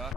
Doc.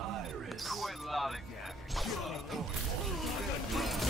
Iris. Quit lollygagging. I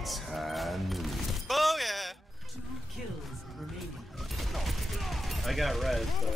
It's high noon. Oh yeah! Two kills remaining. I got res, so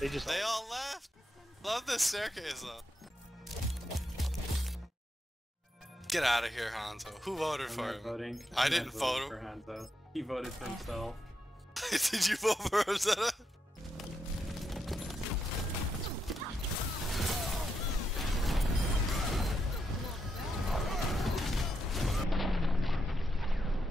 they just They all left. Love this staircase though. Get out of here, Hanzo. Who voted I'm for him? voting. I I'm didn't vote for Hanzo. He voted for himself. Did you vote for Rosetta?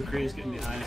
McCree's getting the eyes.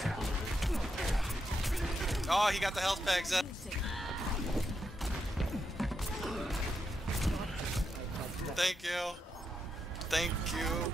Oh, he got the health packs up. Thank you. Thank you.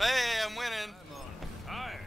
Hey, I'm winning. Fire.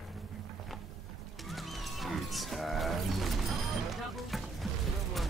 It's high noon.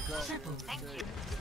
It's high noon.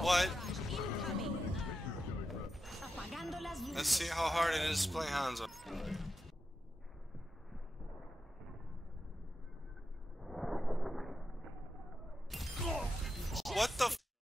What? Let's see how hard it is to play Hanzo.